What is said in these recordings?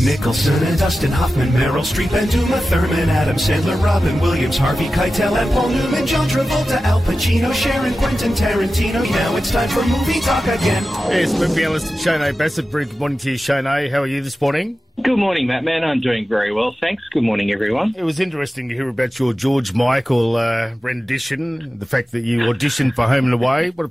Nicholson and Dustin Hoffman, Meryl Streep and Uma Thurman, Adam Sandler, Robin Williams, Harvey Keitel and Paul Newman, John Travolta, Al Pacino, Sharon Quentin Tarantino. Now it's time for movie talk again. Yes, movie analyst Shane Bassett. Very good morning to you, Shane. How are you this morning? Good morning, Matt. Man, I'm doing very well, thanks. Good morning, everyone. It was interesting to hear about your George Michael uh, rendition, the fact that you auditioned for Home and Away. What a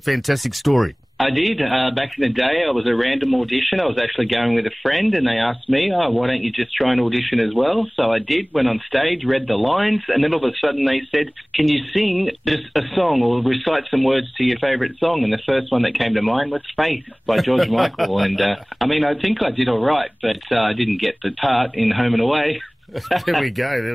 fantastic story. I did. Uh, back in the day, I was a random audition. I was actually going with a friend, and they asked me, oh, why don't you just try and audition as well? So I did, went on stage, read the lines, and then all of a sudden they said, can you sing just a song or recite some words to your favourite song? And the first one that came to mind was Faith by George Michael. And uh, I mean, I think I did all right, but uh, I didn't get the part in Home and Away. there we go. There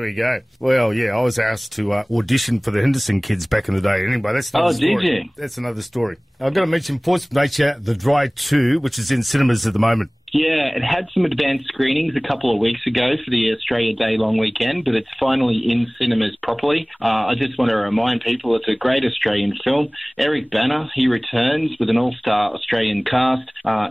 we go. Well, yeah, I was asked to uh, audition for the Henderson kids back in the day. Anyway, that's another oh, story. did you? That's another story. I've got to mention Force of Nature, The Dry 2, which is in cinemas at the moment. Yeah, it had some advanced screenings a couple of weeks ago for the Australia Day long weekend, but it's finally in cinemas properly. Uh, I just want to remind people it's a great Australian film. Eric Bana, he returns with an all star Australian cast, uh,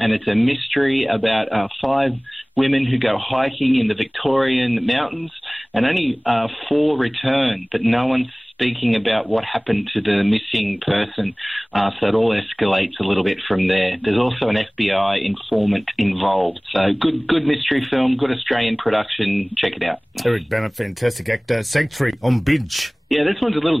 and it's a mystery about uh, five women who go hiking in the Victorian mountains, and only uh, four return, but no one's speaking about what happened to the missing person. Uh, so it all escalates a little bit from there. There's also an FBI informant involved. So good, good mystery film, good Australian production. Check it out. Eric Bana, fantastic actor. Sanctuary on Binge. Yeah, this one's a little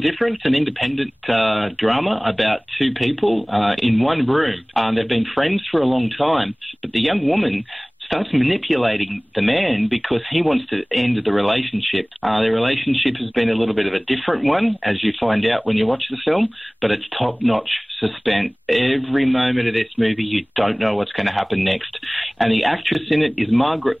different. It's an independent uh, drama about two people uh, in one room. Um, they've been friends for a long time, but the young woman starts manipulating the man because he wants to end the relationship. Uh, the relationship has been a little bit of a different one, as you find out when you watch the film, but it's top notch suspense. Every moment of this movie, you don't know what's going to happen next. And the actress in it is Margaret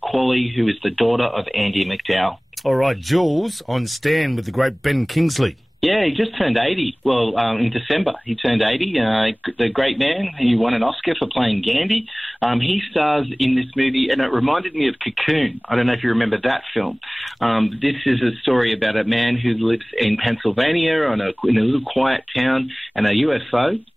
Qualley, who is the daughter of Andie MacDowell. All right, Jules on Stan with the great Ben Kingsley. Yeah, he just turned 80. Well, um, in December, he turned 80. Uh, the great man, he won an Oscar for playing Gandhi. Um, he stars in this movie, and it reminded me of Cocoon. I don't know if you remember that film. Um, this is a story about a man who lives in Pennsylvania on a, in a little quiet town, and a UFO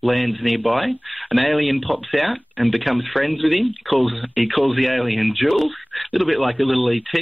lands nearby. An alien pops out and becomes friends with him. Calls he calls the alien Jules, a little bit like a little ET,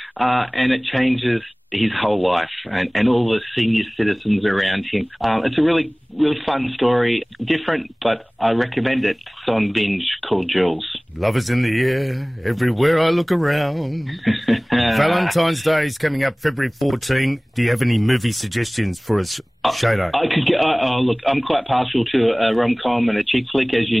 uh, and it changes his whole life and, and all the senior citizens around him. Um, it's a really, really fun story, different, but I recommend it. It's on binge called Jules. Love is in the air everywhere I look around. Valentine's Day is coming up February 14. Do you have any movie suggestions for us, Shado? I could get. oh, look, I'm quite partial to a rom com and a chick flick, as you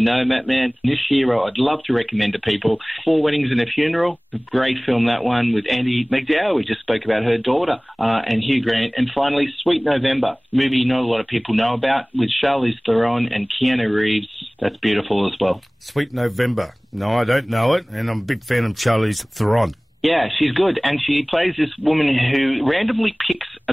know, Matt. Man, this year I'd love to recommend to people Four Weddings and a Funeral. Great film that one with Andie MacDowell. We just spoke about her daughter uh, and Hugh Grant, and finally Sweet November, movie not a lot of people know about with Charlize Theron and Keanu Reeves. That's beautiful as well. Sweet November. No, I don't know it, and I'm a big fan of Charlize Theron. Yeah, she's good. And she plays this woman who randomly picks a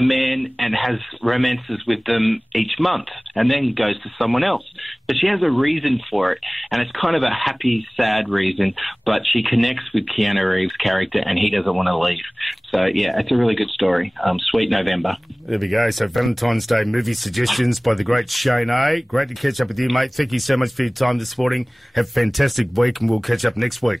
man and has romances with them each month and then goes to someone else. But she has a reason for it. And it's kind of a happy, sad reason. But she connects with Keanu Reeves' character and he doesn't want to leave. So, yeah, it's a really good story. Um, Sweet November. There we go. So, Valentine's Day movie suggestions by the great Shane A. Great to catch up with you, mate. Thank you so much for your time this morning. Have a fantastic week and we'll catch up next week.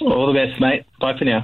All the best, mate. Bye for now.